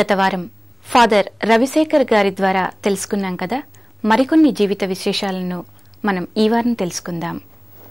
గత వారం ఫాదర్ రవిశేఖర్ గారి ద్వారా తెలుసుకున్నాం కదా? మరికొన్ని జీవిత విశేషాలను మనం ఈ వారం తెలుసుకుందాం.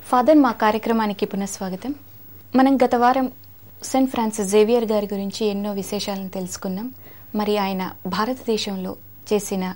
ఫాదర్ మా కార్యక్రమానికి పునఃస్వాగతం. మనం గత వారం సెయింట్ ఫ్రాన్సిస్ జేవియర్ గారి గురించి ఎన్నో విశేషాలను తెలుసుకున్నాం. మరి ఆయన భారతదేశంలో చేసిన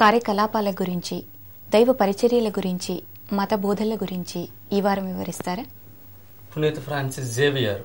కార్యకలాపాల గురించి దైవ పరిచర్యల గురించి మత బోధల గురించి ఈ వారం వివరిస్తారా? పునీత ఫ్రాన్సిస్ జేవియర్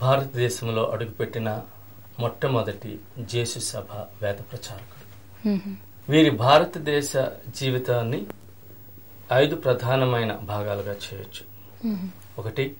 భారతదేశంలో అడుగుపెట్టిన మొట్టమొదటి జేసు సభ వేద ప్రచారకుడు. వీరి భారతదేశ జీవితాన్ని ఐదు ప్రధానమైన భాగాలుగా చేయొచ్చు. ఒకటి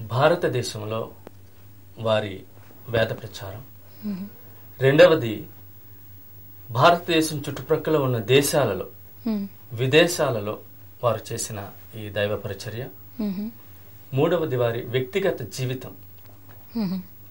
భారతదేశంలో వారి వేద ప్రచారం. రెండవది భారతదేశం చుట్టుప్రక్కల ఉన్న దేశాలలో విదేశాలలో వారు చేసిన ఈ దైవ పరిచర్య. మూడవది వారి వ్యక్తిగత జీవితం.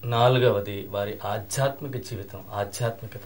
నాలుగవది వారి ఆధ్యాత్మిక జీవితం ఆధ్యాత్మికత.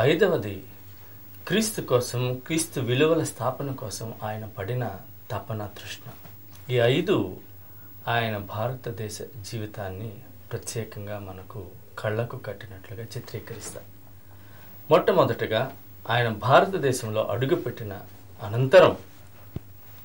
ఐదవది క్రీస్తు కోసం క్రీస్తు విలువల స్థాపన కోసం ఆయన పడిన తపన తృష్ణ. ఈ ఐదు ఆయన భారతదేశ జీవితాన్ని ప్రత్యేకంగా మనకు కళ్ళకు కట్టినట్లుగా చిత్రీకరిస్తారు. మొట్టమొదటగా ఆయన భారతదేశంలో అడుగుపెట్టిన అనంతరం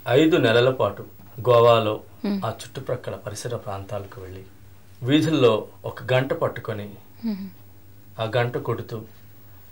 ఐదు నెలల పాటు గోవాలో ఆ చుట్టుప్రక్కల పరిసర ప్రాంతాలకు వెళ్ళి వీధుల్లో ఒక గంట పట్టుకొని ఆ గంట కొడుతూ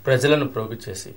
ప్రజలను ప్రోగు చేసి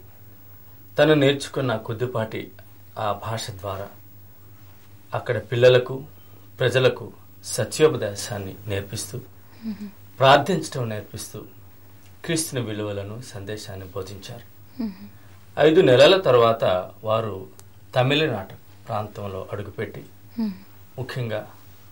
తను నేర్చుకున్న కొద్దిపాటి ఆ భాష ద్వారా అక్కడ పిల్లలకు ప్రజలకు సత్యోపదేశాన్ని నేర్పిస్తూ ప్రార్థించడం నేర్పిస్తూ క్రీస్తుని విలువలను సందేశాన్ని బోధించారు. ఐదు నెలల తర్వాత వారు తమిళనాట ప్రాంతంలో అడుగుపెట్టి ముఖ్యంగా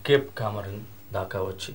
కేప్ కామరన్ దాకా వచ్చి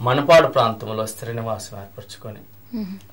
మనపాడు ప్రాంతంలో శ్రీనివాసం ఏర్పరచుకొని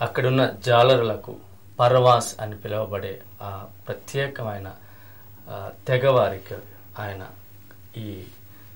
అక్కడున్న జాలరులకు పర్వాస్ అని పిలువబడే ఆ ప్రత్యేకమైన తెగవారికి ఆయన ఈ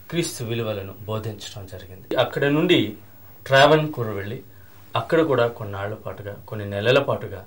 క్రీస్తు విలువలను బోధించడం జరిగింది. అక్కడ నుండి ట్రావెన్కూర్ వెళ్ళి అక్కడ కూడా కొన్నాళ్ళ పాటుగా కొన్ని నెలల పాటుగా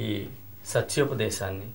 ఈ సత్యోపదేశాన్ని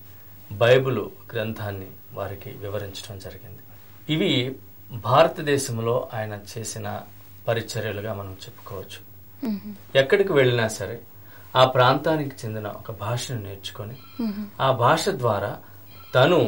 బైబిల్ గ్రంథాన్ని వారికి వివరించడం జరిగింది. ఇవి భారతదేశంలో ఆయన చేసిన పరిచర్యలుగా మనం చెప్పుకోవచ్చు. ఎక్కడికి వెళ్ళినా సరే ఆ ప్రాంతానికి చెందిన ఒక భాషను నేర్చుకొని ఆ భాష ద్వారా తను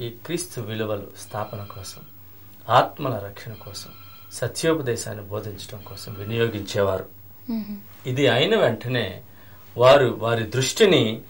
ఈ క్రీస్తు విలువలు స్థాపన కోసం ఆత్మల రక్షణ కోసం సత్యోపదేశాన్ని బోధించడం కోసం వినియోగించేవారు. ఇది అయిన వెంటనే వారు వారి దృష్టిని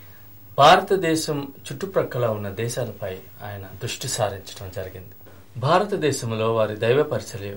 భారతదేశం చుట్టుప్రక్కల ఉన్న దేశాలపై ఆయన దృష్టి సారించడం జరిగింది. భారతదేశంలో వారి దైవ పరిచర్య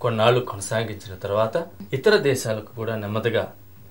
కొన్నాళ్ళు కొనసాగించిన తర్వాత ఇతర దేశాలకు కూడా నెమ్మదిగా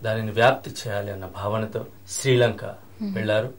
దానిని వ్యాప్తి చేయాలి అన్న భావనతో శ్రీలంక వెళ్ళారు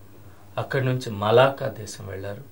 అక్కడి నుంచి మలాకా దేశం వెళ్ళారు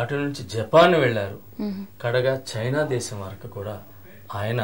అటు నుంచి జపాన్ వెళ్ళారు కడగా చైనా దేశం వరకు కూడా ఆయన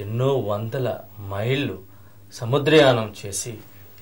ఎన్నో వందల మైళ్ళు సముద్రయానం చేసి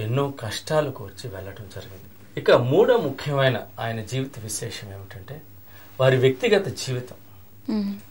ఎన్నో కష్టాలు కోర్చి వెళ్ళటం జరిగింది. ఇక మూడో ముఖ్యమైన ఆయన జీవిత విశేషం ఏమిటంటే వారి వ్యక్తిగత జీవితం.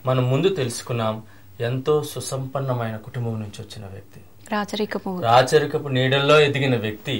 మనం ముందు తెలుసుకున్నాం ఎంతో సుసంపన్నమైన కుటుంబం నుంచి వచ్చిన వ్యక్తి. రాచరికపు రాచరికపు నీడల్లో ఎదిగిన వ్యక్తి.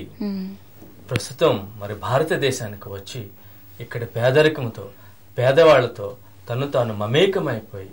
ప్రస్తుతం మరి భారతదేశానికి వచ్చి ఇక్కడ పేదరికంతో పేదవాళ్ళతో తను తాను మమేకమైపోయి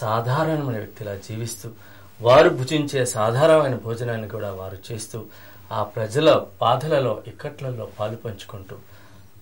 సాధారణమైన వ్యక్తిలా జీవిస్తూ వారు భుజించే సాధారణమైన భోజనాన్ని కూడా వారు చేస్తూ ఆ ప్రజల బాధలలో ఇక్కట్లలో పాలు పంచుకుంటూ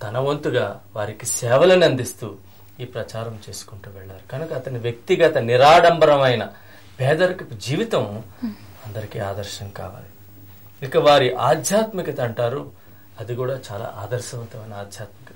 తన వంతుగా వారికి సేవలను అందిస్తూ ఈ ప్రచారం చేసుకుంటూ వెళ్ళారు. కనుక అతని వ్యక్తిగత నిరాడంబరమైన పేదరికపు జీవితం అందరికీ ఆదర్శం కావాలి. ఇక వారి ఆధ్యాత్మికత అంటారు అది కూడా చాలా ఆదర్శవంతమైన ఆధ్యాత్మికత.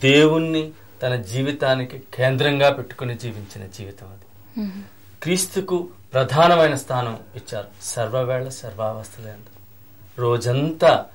దేవుణ్ణి తన జీవితానికి కేంద్రంగా పెట్టుకుని జీవించిన జీవితం అది. క్రీస్తుకు ప్రధానమైన స్థానం ఇచ్చారు. సర్వవేళ సర్వావస్థలందు రోజంతా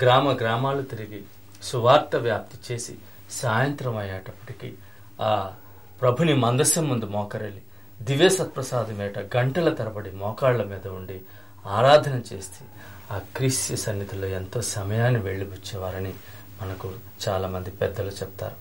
గ్రామ గ్రామాలు తిరిగి సువార్త వ్యాప్తి చేసి సాయంత్రం అయ్యేటప్పటికీ ఆ ప్రభుని మందసం ముందు మోకరెళ్ళి దివ్య సత్ప్రసాదం ఏట గంటల తరబడి మోకాళ్ళ మీద ఉండి ఆరాధన చేస్తే ఆ క్రీస్తు సన్నిధిలో ఎంతో సమయాన్ని వెళ్ళిపుచ్చేవారని మనకు చాలా మంది పెద్దలు చెప్తారు.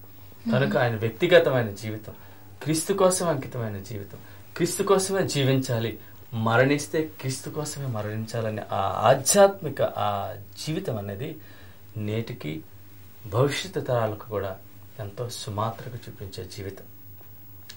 కనుక ఆయన వ్యక్తిగతమైన జీవితం క్రీస్తు కోసం అంకితమైన జీవితం క్రీస్తు కోసమే జీవించాలి మరణిస్తే క్రీస్తు కోసమే మరణించాలని ఆ ఆధ్యాత్మిక ఆ జీవితం అనేది నేటికి భవిష్యత్తు తరాలకు కూడా ఎంతో సుమాత్రకు చూపించే జీవితం.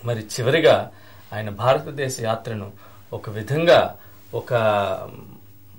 మరి చివరిగా ఆయన భారతదేశ యాత్రను ఒక విధంగా ఒక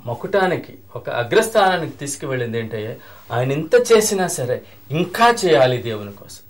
మకుటానికి ఒక అగ్రస్థానానికి తీసుకువెళ్ళింది ఏంటంటే ఆయన ఇంత చేసినా సరే ఇంకా చేయాలి దేవుని కోసం.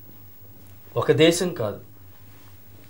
ఒక దేశం కాదు.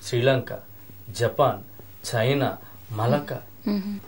శ్రీలంక జపాన్ చైనా మలక.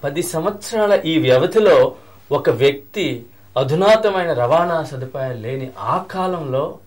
పది సంవత్సరాల ఈ వ్యవధిలో ఒక వ్యక్తి అధునాతమైన రవాణా సదుపాయాలు లేని ఆ కాలంలో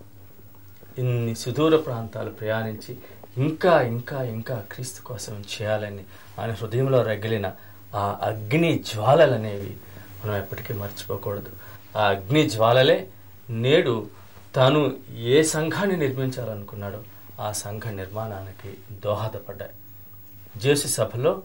ఇన్ని సుదూర ప్రాంతాలు ప్రయాణించి ఇంకా ఇంకా ఇంకా క్రీస్తు కోసం చేయాలని ఆయన హృదయంలో రగిలిన ఆ అగ్ని జ్వాలలనేవి మనం ఎప్పటికీ మర్చిపోకూడదు. ఆ అగ్ని జ్వాలలే నేడు తాను ఏ సంఘాన్ని నిర్మించాలనుకున్నాడో ఆ సంఘ నిర్మాణానికి దోహదపడ్డాయి. జేసు సభలో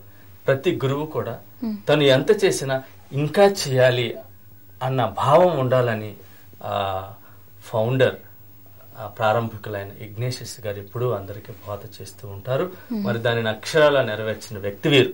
ప్రతి గురువు కూడా తను ఎంత చేసినా ఇంకా చేయాలి అన్న భావం ఉండాలని ఆ ఫౌండర్ ప్రారంభికులైన ఇగ్నేషియస్ గారు ఎప్పుడూ అందరికీ బోధ చేస్తూ ఉంటారు. మరి దానిని అక్షరాల నెరవేర్చిన వ్యక్తి వీరు.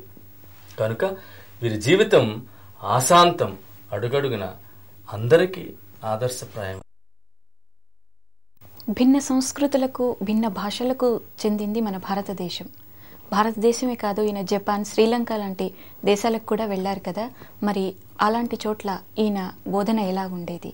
కనుక వీరి జీవితం ఆశాంతం అడుగడుగున అందరికీ ఆదర్శప్రాయం. భిన్న సంస్కృతులకు భిన్న భాషలకు చెందింది మన భారతదేశం. భారతదేశమే కాదు ఈయన జపాన్ శ్రీలంక లాంటి దేశాలకు కూడా వెళ్ళారు కదా. మరి అలాంటి చోట్ల ఈయన బోధన ఎలా ఉండేది?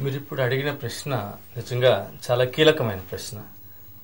మీరు ఇప్పుడు అడిగిన ప్రశ్న నిజంగా చాలా కీలకమైన ప్రశ్న.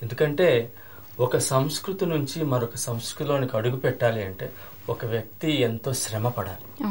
ఎందుకంటే ఒక సంస్కృతి నుంచి మరొక సంస్కృతిలోనికి అడుగు పెట్టాలి అంటే ఒక వ్యక్తి ఎంతో శ్రమ పడాలి.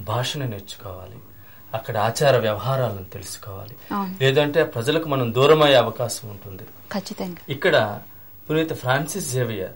భాషను నేర్చుకోవాలి. అక్కడ ఆచార వ్యవహారాలను తెలుసుకోవాలి. లేదంటే ప్రజలకు మనం దూరమయ్యే అవకాశం ఉంటుంది. ఖచ్చితంగా. ఇక్కడ పునీత ఫ్రాన్సిస్ జేవియర్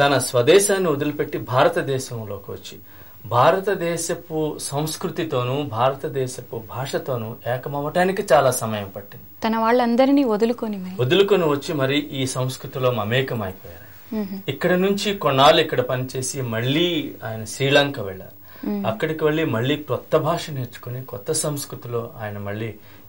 తన స్వదేశాన్ని వదిలిపెట్టి భారతదేశంలోకి వచ్చి భారతదేశపు సంస్కృతితోనూ భారతదేశపు భాషతోనూ ఏకమవటానికి చాలా సమయం పట్టింది. తన వాళ్ళందరినీ వదులుకొని వదులుకొని వచ్చి మరి ఈ సంస్కృతిలో మమేకమైపోయారు. మ్మ్. ఇక్కడ నుంచి కొన్నాళ్ళు ఇక్కడ పనిచేసి మళ్ళీ ఆయన శ్రీలంక వెళ్ళారు. అక్కడికి వెళ్ళి మళ్ళీ కొత్త భాష నేర్చుకుని కొత్త సంస్కృతిలో ఆయన మళ్ళీ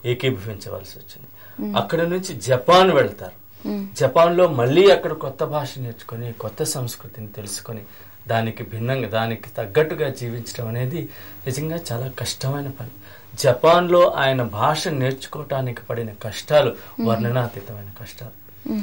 ఏకీభవించవలసి వచ్చింది. అక్కడ నుంచి జపాన్ వెళ్తారు. జపాన్లో మళ్ళీ అక్కడ కొత్త భాష నేర్చుకుని కొత్త సంస్కృతిని తెలుసుకొని దానికి భిన్నంగా దానికి తగ్గట్టుగా జీవించడం అనేది నిజంగా చాలా కష్టమైన పని. జపాన్లో ఆయన భాష నేర్చుకోవటానికి పడిన కష్టాలు వర్ణనాతీతమైన కష్టాలు.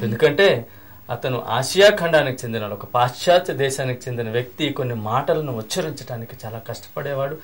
ఎందుకంటే అతను ఆసియా ఖండానికి చెందిన ఒక పాశ్చాత్య దేశానికి చెందిన వ్యక్తి కొన్ని మాటలను ఉచ్చరించడానికి చాలా కష్టపడేవాడు.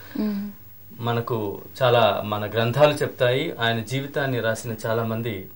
మనకు చాలా మన గ్రంథాలు చెప్తాయి. ఆయన జీవితాన్ని రాసిన చాలా మంది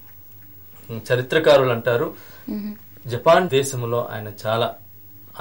చరిత్రకారులు అంటారు. జపాన్ దేశంలో ఆయన చాలా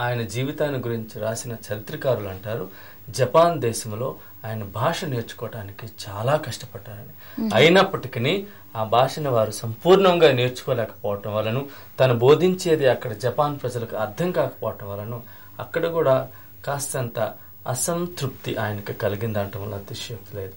ఆయన జీవితాన్ని గురించి రాసిన చరిత్రకారులు అంటారు. జపాన్ దేశంలో ఆయన భాష నేర్చుకోవటానికి చాలా కష్టపడ్డారని. అయినప్పటికీ ఆ భాషను వారు సంపూర్ణంగా నేర్చుకోలేకపోవటం వలన తను బోధించేది అక్కడ జపాన్ ప్రజలకు అర్థం కాకపోవటం వలన అక్కడ కూడా కాస్తంత అసంతృప్తి ఆయనకు కలిగిందంటం వల్ల అతిశయోక్తి లేదు.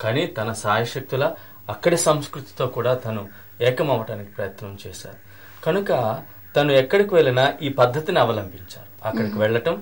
కానీ తన సాయశక్తుల అక్కడి సంస్కృతితో కూడా తను ఏకమవటానికి ప్రయత్నం చేశారు. కనుక తను ఎక్కడికి వెళ్ళినా ఈ పద్ధతిని అవలంబించారు. అక్కడికి వెళ్ళటం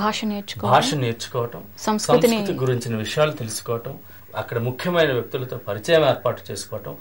భాష నేర్చుకో భాష నేర్చుకోవటం సంస్కృతి గురించిన విషయాలు తెలుసుకోవటం అక్కడ ముఖ్యమైన వ్యక్తులతో పరిచయం ఏర్పాటు చేసుకోవటం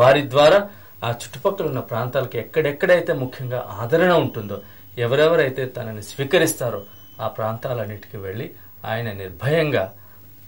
వారి ద్వారా ఆ చుట్టుపక్కల ఉన్న ప్రాంతాలకు ఎక్కడెక్కడైతే ముఖ్యంగా ఆదరణ ఉంటుందో ఎవరెవరైతే తనని స్వీకరిస్తారో ఆ ప్రాంతాలన్నిటికీ వెళ్ళి ఆయన నిర్భయంగా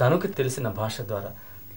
తనకు తెలిసిన భాష ద్వారా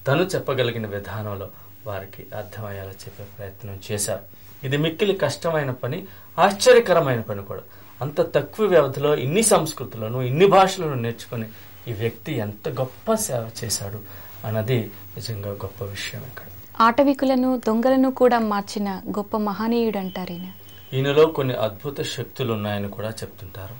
తను చెప్పగలిగిన విధానంలో వారికి అర్థమయ్యేలా చెప్పే ప్రయత్నం చేశారు. ఇది మిక్కిలి కష్టమైన పని ఆశ్చర్యకరమైన పని కూడా. అంత తక్కువ వ్యవధిలో ఇన్ని సంస్కృతులను ఇన్ని భాషలను నేర్చుకుని ఈ వ్యక్తి ఎంత గొప్ప సేవ చేశాడు అన్నది నిజంగా గొప్ప విషయం ఇక్కడ. ఆటవికులను దొంగలను కూడా మార్చిన గొప్ప మహనీయుడు అంటారు ఈయన. ఈయనలో కొన్ని అద్భుత శక్తులు ఉన్నాయని కూడా చెప్తుంటారు.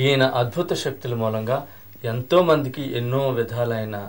ఈయన అద్భుత శక్తుల మూలంగా ఎంతో మందికి ఎన్నో విధాలైన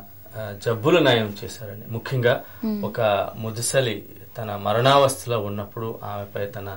జబ్బులు నయం చేశారని. ముఖ్యంగా ఒక ముదుసలి తన మరణావస్థలో ఉన్నప్పుడు ఆమెపై తన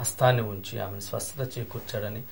హస్తాన్ని ఉంచి ఆమెను స్వస్థత చేకూర్చాడని.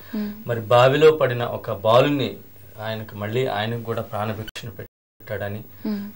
మరి బావిలో పడిన ఒక బాలుని ఆయనకు మళ్ళీ ఆయనకు కూడా ప్రాణభిక్షణ పెట్టాడని.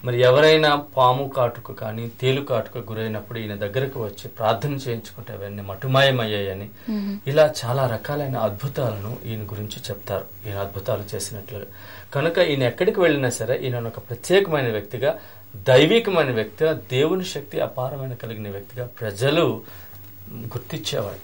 మరి ఎవరైనా పాము కాటుకు కానీ తేలు కాటుకు గురైనప్పుడు ఈయన దగ్గరకు వచ్చి ప్రార్థన చేయించుకుంటే అవన్నీ మటుమాయమయ్యాయని. ఇలా చాలా రకాలైన అద్భుతాలను ఈయన గురించి చెప్తారు. ఈయన అద్భుతాలు చేసినట్లుగా కనుక ఈయన ఎక్కడికి వెళ్ళినా సరే ఈయన ఒక ప్రత్యేకమైన వ్యక్తిగా దైవికమైన వ్యక్తిగా దేవుని శక్తి అపారమైన కలిగిన వ్యక్తిగా ప్రజలు గుర్తించేవాడు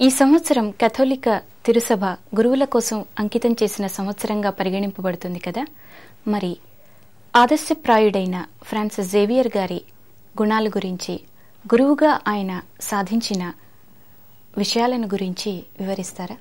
ఈ సంవత్సరం కథోలిక తిరుసభ గురువుల కోసం అంకితం చేసిన సంవత్సరంగా పరిగణింపబడుతుంది కదా? మరి ఆదర్శప్రాయుడైన ఫ్రాన్సిస్ జేవియర్ గారి గుణాల గురించి గురువుగా ఆయన సాధించిన విషయాలను గురించి వివరిస్తారా?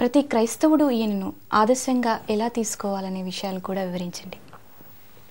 ప్రతి క్రైస్తవుడు ఈయనను ఆదర్శంగా ఎలా తీసుకోవాలనే విషయాలు కూడా వివరించండి.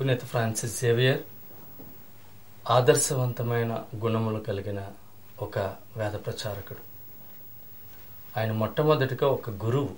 పునీత ఫ్రాన్సిస్ జేవియర్ ఆదర్శవంతమైన గుణములు కలిగిన ఒక వేద ప్రచారకుడు. ఆయన మొట్టమొదటిగా ఒక గురువు.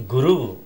గురువు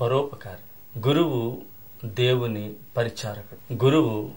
పరోపకారి. గురువు దేవుని పరిచారకుడు. గురువు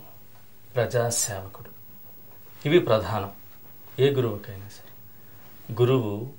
ప్రజాసేవకుడు. ఇవి ప్రధానం. ఏ గురువుకైనా సరే. గురువు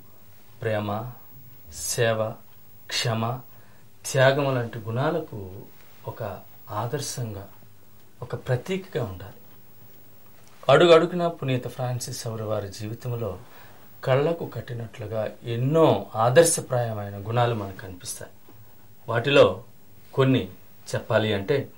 ప్రేమ సేవ క్షమ త్యాగం లాంటి గుణాలకు ఒక ఆదర్శంగా ఒక ప్రతీకగా ఉండాలి. అడుగు అడుగున పునీత ఫ్రాన్సిస్ అవర్ వారి జీవితంలో కళ్ళకు కట్టినట్లుగా ఎన్నో ఆదర్శప్రాయమైన గుణాలు మనకు కనిపిస్తాయి. వాటిలో కొన్ని చెప్పాలి అంటే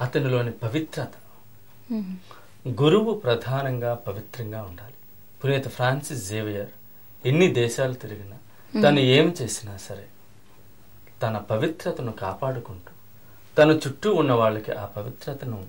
అతనిలోని పవిత్రత. గురువు ప్రధానంగా పవిత్రంగా ఉండాలి. పునీత ఫ్రాన్సిస్ జేవియర్ ఎన్ని దేశాలు తిరిగినా తను ఏం చేసినా సరే తన పవిత్రతను కాపాడుకుంటూ తన చుట్టూ ఉన్న వాళ్ళకి ఆ పవిత్రతను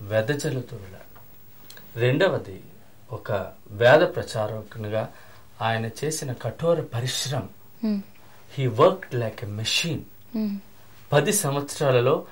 వెదజల్లుతూ వెళ్ళాడు. రెండవది ఒక వేద ప్రచారకునిగా ఆయన చేసిన కఠోర పరిశ్రమ. He work like a machine పది సంవత్సరాలలో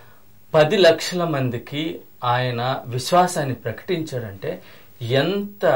పది లక్షల మందికి ఆయన విశ్వాసాన్ని ప్రకటించాడంటే ఎంత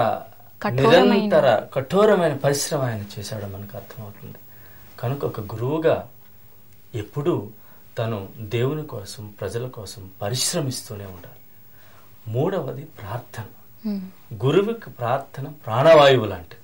నిరంతర కఠోరమైన పరిశ్రమ ఆయన చేశాడో మనకు అర్థమవుతుంది. కనుక ఒక గురువుగా ఎప్పుడూ తను దేవుని కోసం ప్రజల కోసం పరిశ్రమిస్తూనే ఉండాలి. మూడవది ప్రార్థన. గురువుకి ప్రార్థన ప్రాణవాయువు లాంటిది.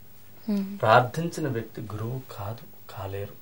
ప్రార్థించిన వ్యక్తి గురువు కాదు కాలేరు.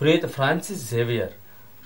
పునీత ఫ్రాన్సిస్ జేవియర్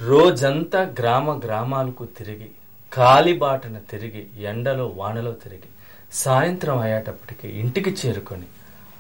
రోజంతా గ్రామ గ్రామాలకు తిరిగి కాలిబాటన తిరిగి ఎండలో వానలో తిరిగి సాయంత్రం అయ్యేటప్పటికి ఇంటికి చేరుకొని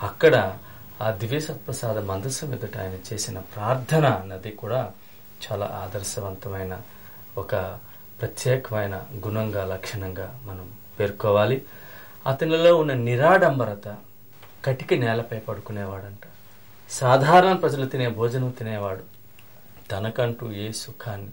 అక్కడ ఆ దివ్యసత్ప్రసాద మందస్సు ఎదుట ఆయన చేసిన ప్రార్థన అన్నది కూడా చాలా ఆదర్శవంతమైన ఒక ప్రత్యేకమైన గుణంగా లక్షణంగా మనం పేర్కోవాలి. అతనిలో ఉన్న నిరాడంబరత కటిక నేలపై పడుకునేవాడంట. సాధారణ ప్రజలు తినే భోజనం తినేవాడు. తనకంటూ ఏ సుఖాన్ని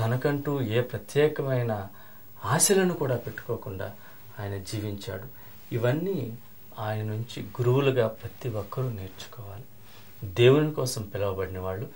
తనకంటూ ఏ ప్రత్యేకమైన ఆశలను కూడా పెట్టుకోకుండా ఆయన జీవించాడు. ఇవన్నీ ఆయన నుంచి గురువులుగా ప్రతి ఒక్కరూ నేర్చుకోవాలి. దేవుని కోసం పిలువబడిన వాళ్ళు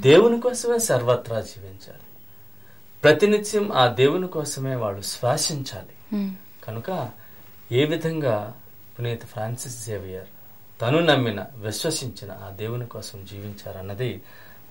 దేవుని కోసమే సర్వత్రా జీవించాలి. ప్రతినిత్యం ఆ దేవుని కోసమే వాళ్ళు శ్వాసించాలి. కనుక ఏ విధంగా పునీత ఫ్రాన్సిస్ జేవియర్ తను నమ్మిన విశ్వసించిన ఆ దేవుని కోసం జీవించారన్నది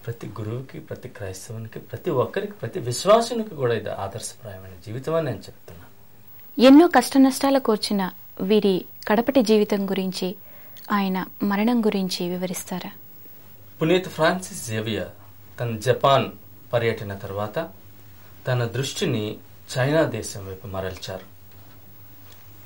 ప్రతి గురువుకి ప్రతి క్రైస్తవునికి ప్రతి ఒక్కరికి ప్రతి విశ్వాసునికి కూడా ఇది ఆదర్శప్రాయమైన జీవితం అని నేను చెప్తున్నాను ఎన్నో కష్టనష్టాలు కోర్చిన వీరి కడపటి జీవితం గురించి ఆయన మరణం గురించి వివరిస్తారా? పునీత ఫ్రాన్సిస్ జేవియర్ తన జపాన్ పర్యటన తర్వాత తన దృష్టిని చైనా దేశం వైపు మరల్చారు.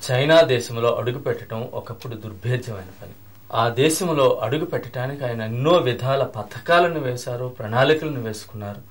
చైనా దేశంలో అడుగు పెట్టడం ఒకప్పుడు దుర్భేద్యమైన పని. ఆ దేశంలో అడుగు పెట్టడానికి ఆయన ఎన్నో విధాల పథకాలను వేశారు ప్రణాళికలను వేసుకున్నారు.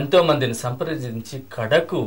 ఎంతో మందిని సంప్రదించి కడకు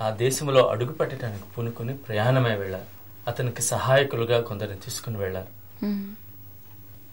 ఆ దేశంలో అడుగు పెట్టడానికి పూనుకొని ప్రయాణమై వెళ్ళారు అతనికి సహాయకులుగా కొందరిని తీసుకుని వెళ్ళారు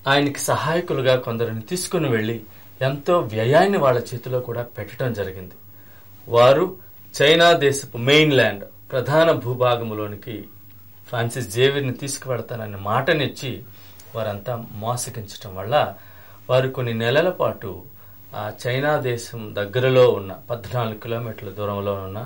ఆయనకి సహాయకులుగా కొందరిని తీసుకుని వెళ్ళి ఎంతో వ్యయాన్ని వాళ్ళ చేతిలో కూడా పెట్టడం జరిగింది. వారు చైనా దేశపు మెయిన్ ల్యాండ్ ప్రధాన భూభాగంలోనికి ఫ్రాన్సిస్ జేవిర్ని తీసుకువెడతానని మాటనిచ్చి వారంతా మోసగించటం వల్ల వారు కొన్ని నెలల పాటు ఆ చైనా దేశం దగ్గరలో ఉన్న పద్నాలుగు కిలోమీటర్ల దూరంలో ఉన్న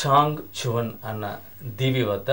షాంగ్ చువన్ అన్న దీవి వద్ద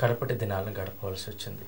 కడపటి దినాలను గడపవలసి వచ్చింది.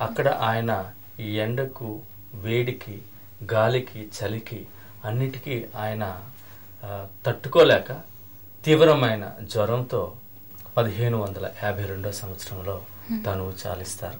అక్కడ ఆయన ఈ ఎండకు వేడికి గాలికి చలికి అన్నిటికీ ఆయన తట్టుకోలేక తీవ్రమైన జ్వరంతో పదిహేను వందల యాభై రెండో సంవత్సరంలో తను చాలిస్తారు.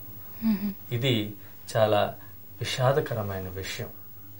ఇది చాలా విషాదకరమైన విషయం.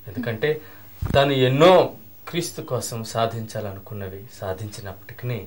ఎందుకంటే తను ఎన్నో క్రీస్తు కోసం సాధించాలనుకున్నవి సాధించినప్పటికీ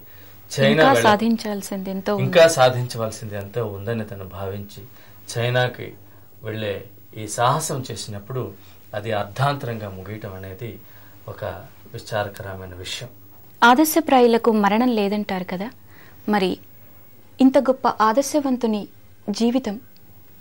చైనా సాధించాల్సింది ఎంతో. ఇంకా సాధించవలసింది ఎంతో ఉందని తను భావించి చైనాకి వెళ్ళే ఈ సాహసం చేసినప్పుడు అది అర్ధాంతరంగా ముగియటం అనేది ఒక విచారకరమైన విషయం. ఆదర్శప్రాయులకు మరణం లేదంటారు కదా? మరి ఇంత గొప్ప ఆదర్శవంతుని జీవితం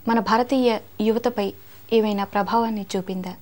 మన భారతీయ యువతపై ఏమైనా ప్రభావాన్ని చూపిందా?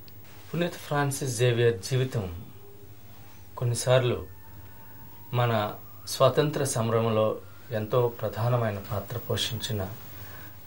పునీత్ ఫ్రాన్సిస్ జేవియర్ జీవితం కొన్నిసార్లు మన స్వాతంత్ర సంగ్రామంలో ఎంతో ప్రధానమైన పాత్ర పోషించిన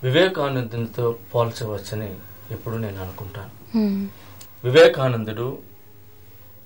వివేకానందునితో పోల్చవచ్చని ఎప్పుడు నేను అనుకుంటాను. వివేకానందుడు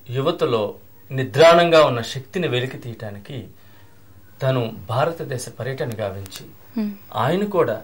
యువతలో నిద్రాణంగా ఉన్న శక్తిని వెలికి తీయటానికి తను భారతదేశ పర్యటన గావించి ఆయన కూడా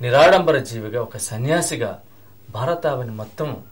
నిరాడంబర జీవిగా ఒక సన్యాసిగా భారతావని మొత్తం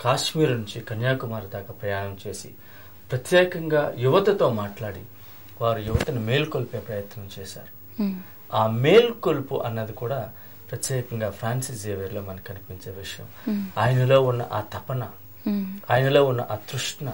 కాశ్మీర్ నుంచి కన్యాకుమారి దాకా ప్రయాణం చేసి ప్రత్యేకంగా యువతతో మాట్లాడి వారు యువతను మేల్కొల్పే ప్రయత్నం చేశారు. ఆ మేల్కొల్పు అన్నది కూడా ప్రత్యేకంగా ఫ్రాన్సిస్ జేవియర్లో మనకు కనిపించే విషయం. ఆయనలో ఉన్న ఆ తపన ఆయనలో ఉన్న ఆ తృష్ణ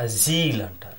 ఆ జీల్ అంటారు.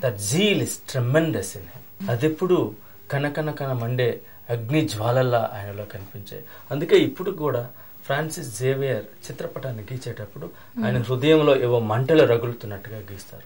That zeal is tremendous in him అది ఎప్పుడు కనకన కన మండే అగ్ని జ్వాలల్లా ఆయనలో కనిపించాయి అందుకే ఇప్పుడు కూడా ఫ్రాన్సిస్ జేవియర్ చిత్రపటాన్ని గీచేటప్పుడు ఆయన హృదయంలో ఏవో మంటలు రగులుతున్నట్టుగా గీస్తారు.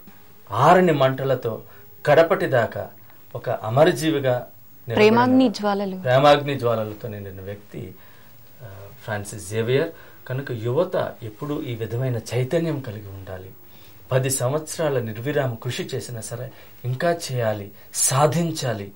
ఆరని మంటలతో కడపటి దాకా ఒక అమరజీవిగా ప్రేమాగ్ని జ్వాలలు. ప్రేమాగ్ని జ్వాలలతో నిండిన వ్యక్తి ఫ్రాన్సిస్ జేవియర్ కనుక యువత ఎప్పుడూ ఈ విధమైన చైతన్యం కలిగి ఉండాలి. పది సంవత్సరాల నిర్విరామ కృషి చేసినా సరే ఇంకా చేయాలి సాధించాలి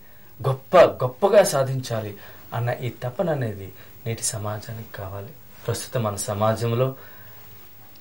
గొప్ప గొప్పగా సాధించాలి అన్న ఈ తపన అనేది నేటి సమాజానికి కావాలి. ప్రస్తుతం మన సమాజంలో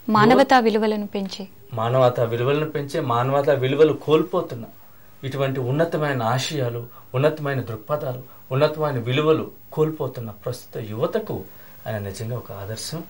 మానవతా విలువలను పెంచే. మానవతా విలువలను పెంచే మానవతా విలువలు కోల్పోతున్న ఇటువంటి ఉన్నతమైన ఆశయాలు ఉన్నతమైన దృక్పథాలు ఉన్నతమైన విలువలు కోల్పోతున్న ప్రస్తుత యువతకు ఆయన నిజంగా ఒక ఆదర్శం.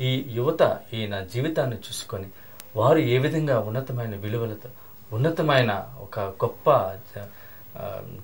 ఈ యువత ఈయన జీవితాన్ని చూసుకొని వారు ఏ విధంగా ఉన్నతమైన విలువలతో ఉన్నతమైన ఒక గొప్ప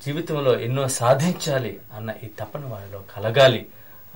జీవితంలో ఎన్నో సాధించాలి అన్న ఈ తపన వారిలో కలగాలి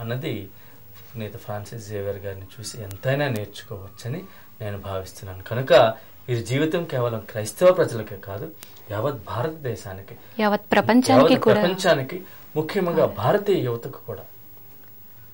అన్నది నేత ఫ్రాన్సిస్ జేవియర్ గారిని చూసి ఎంతైనా నేర్చుకోవచ్చని నేను భావిస్తున్నాను. కనుక వీరి జీవితం కేవలం క్రైస్తవ ప్రజలకే కాదు యావత్ భారతదేశానికి యావత్ ప్రపంచానికి ప్రపంచానికి ముఖ్యంగా భారతీయ యువతకు కూడా.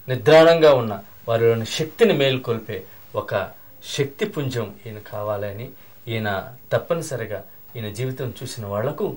నిద్రాణంగా ఉన్న వారిలోని శక్తిని మేల్కొల్పే ఒక శక్తి పుంజం ఈయన కావాలని ఈయన తప్పనిసరిగా ఈయన జీవితం చూసిన వాళ్ళకు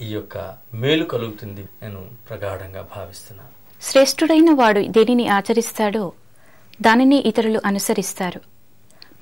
ఈ యొక్క మేలు కలుగుతుంది నేను ప్రగాఢంగా భావిస్తున్నాను. శ్రేష్ఠుడైన వాడు దేనిని ఆచరిస్తాడో దానిని ఇతరులు అనుసరిస్తారు.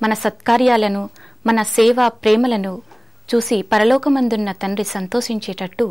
మన సత్కార్యాలను మన సేవా ప్రేమలను చూసి పరలోకమందున్న తండ్రి సంతోషించేటట్టు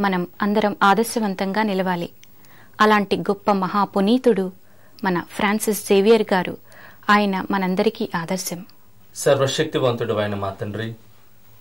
మనం అందరం ఆదర్శవంతంగా నిలవాలి. అలాంటి గొప్ప మహాపునీతుడు మన ఫ్రాన్సిస్ జేవియర్ గారు ఆయన మనందరికీ ఆదర్శం. సర్వశక్తివంతుడు అయిన మా తండ్రి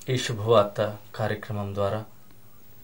ఈ శుభవార్త కార్యక్రమం ద్వారా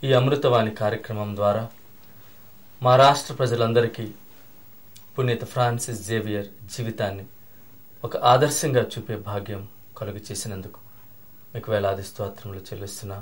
ఈ అమృతవాణి కార్యక్రమం ద్వారా మా రాష్ట్ర ప్రజలందరికీ పునీత ఫ్రాన్సిస్ జేవియర్ జీవితాన్ని ఒక ఆదర్శంగా చూపే భాగ్యం కలుగు చేసినందుకు మీకు వేలాది స్తోత్రములు చెల్లిస్తున్నా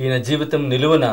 ఈయన జీవితం నిలువున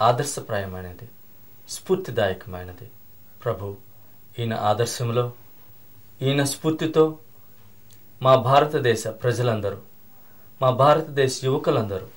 ఆదర్శప్రాయమైనది స్ఫూర్తిదాయకమైనది. ప్రభు ఈయన ఆదర్శంలో ఈయన స్ఫూర్తితో మా భారతదేశ ప్రజలందరూ మా భారతదేశ యువకులందరూ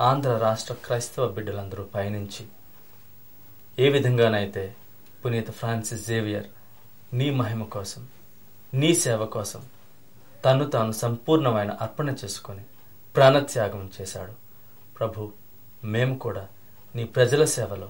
ఆంధ్ర రాష్ట్ర క్రైస్తవ బిడ్డలందరూ పయనించి ఏ విధంగానైతే పునీత ఫ్రాన్సిస్ జేవియర్ నీ మహిమ కోసం నీ సేవ కోసం తను తాను సంపూర్ణమైన అర్పణ చేసుకొని ప్రాణత్యాగం చేశాడు. ప్రభు మేము కూడా నీ ప్రజల సేవలో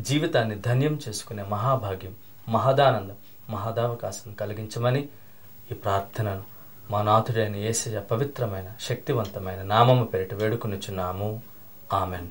జీవితాన్ని ధన్యం చేసుకునే మహాభాగ్యం మహదానందం మహదావకాశం కలిగించమని ఈ ప్రార్థనను మా నాథుడైన ఏసయ పవిత్రమైన శక్తివంతమైన నామము పేరిట వేడుకొనిచున్నాము. ఆమెన్.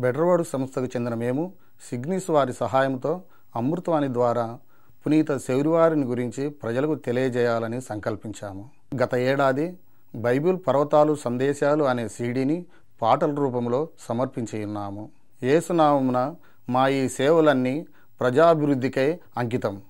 బెడ్రవాడు సంస్థకు చెందిన మేము సిగ్నిస్ వారి సహాయంతో అమృతవాణి ద్వారా పునీత శౌరివారిని గురించి ప్రజలకు తెలియజేయాలని సంకల్పించాము. గత ఏడాది బైబిల్ పర్వతాలు సందేశాలు అనే సీడీని పాటల రూపంలో సమర్పించి ఉన్నాము. ఏసునామమున మా ఈ సేవలన్నీ ప్రజాభివృద్ధికై అంకితం.